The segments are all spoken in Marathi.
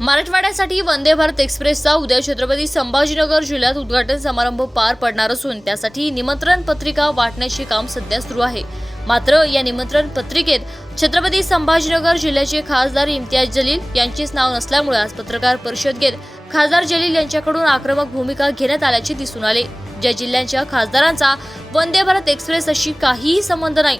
मराठवाड्यासाठी वंदे भारत एक्सप्रेसचा उद्या छत्रपती संभाजीनगर जिल्ह्यात उद्घाटन समारंभ पार पडणार असून त्यासाठी निमंत्रण पत्रिका वाटण्याचे काम सध्या सुरू आहे. मात्र या निमंत्रण पत्रिकेत छत्रपती संभाजीनगर जिल्ह्याचे खासदार इम्तियाज जलील यांचेच नाव नसल्यामुळे आज पत्रकार परिषद घेत खासदार जलील यांच्याकडून आक्रमक भूमिका घेण्यात आल्याचे दिसून आले. ज्या जिल्ह्यांच्या खासदारांचा वंदे भारत एक्सप्रेस अशी काहीही संबंध नाही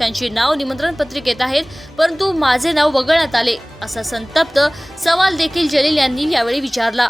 त्यांचे नाव निमंत्रण पत्रिकेत आहेत परंतु माझे नाव वगळण्यात आले असा संतप्त सवाल देखील जलील यांनी यावेळी विचारला.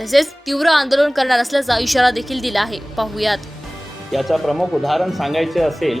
तसेच तीव्र आंदोलन करणार असल्याचा इशारा देखील दिला आहे. पाहुयात. याचं प्रमुख उदाहरण सांगायचे असेल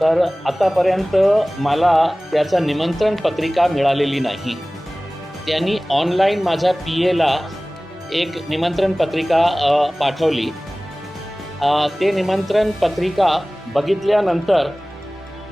तर आतापर्यंत मला त्याचं निमंत्रण पत्रिका मिळालेली नाही. त्यांनी ऑनलाईन माझ्या पी एला एक निमंत्रण पत्रिका पाठवली. ते निमंत्रण पत्रिका बघितल्यानंतर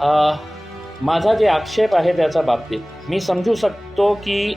माझा जे आक्षेप आहे त्याच्या बाबतीत मी समजू शकतो की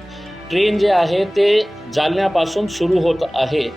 ट्रेन जे आहे ते जालन्यापासून सुरू होत आहे.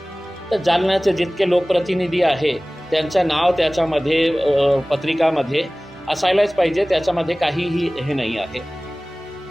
तर जालन्याचे जितके लोकप्रतिनिधी आहे त्यांचं नाव त्याच्यामध्ये पत्रिकामध्ये असायलाच पाहिजे त्याच्यामध्ये काहीही हे नाही आहे.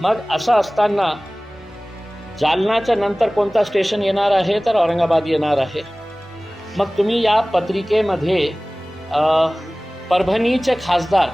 मग असं असताना जालनाच्या नंतर कोणता स्टेशन येणार आहे तर औरंगाबाद येणार आहे. मग तुम्ही या पत्रिकेमध्ये परभणीचे खासदार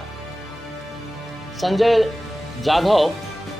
संजय जाधव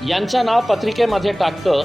यांच्या नाव पत्रिकेमध्ये टाकतं.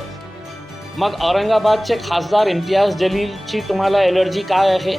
मग औरंगाबादचे खासदार इम्तियाज जलीलची तुम्हाला एलर्जी काय आहे?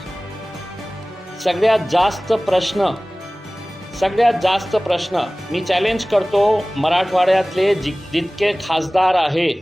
सगळ्यात जास्त प्रश्न सगळ्यात जास्त प्रश्न. मी चॅलेंज करतो मराठवाड्यातले जि जितके खासदार आहे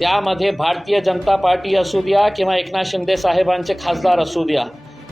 त्यामध्ये भारतीय जनता पार्टी असू द्या किंवा एकनाथ शिंदे साहेबांचे खासदार असू द्या.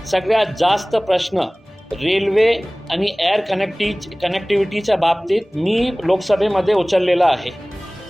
सगळ्यात जास्त प्रश्न रेल्वे आणि एअर कनेक्टी कनेक्टिव्हिटीच्या बाबतीत मी लोकसभेमध्ये उचललेलं आहे.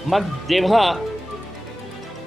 मग जेव्हा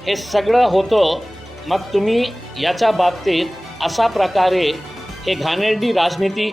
हे सगळं होतं मग तुम्ही याच्या बाबतीत अशा प्रकारे हे घाणेरडी राजनीती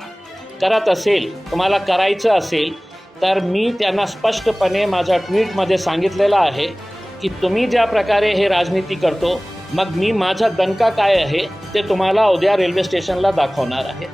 करत असेल तुम्हाला करायचं असेल तर मी त्यांना स्पष्टपणे माझ्या ट्विटमध्ये सांगितलेलं आहे की तुम्ही ज्या प्रकारे हे राजनीती करतो मग मी माझा दणका काय आहे ते तुम्हाला उद्या रेल्वे स्टेशनला दाखवणार आहे.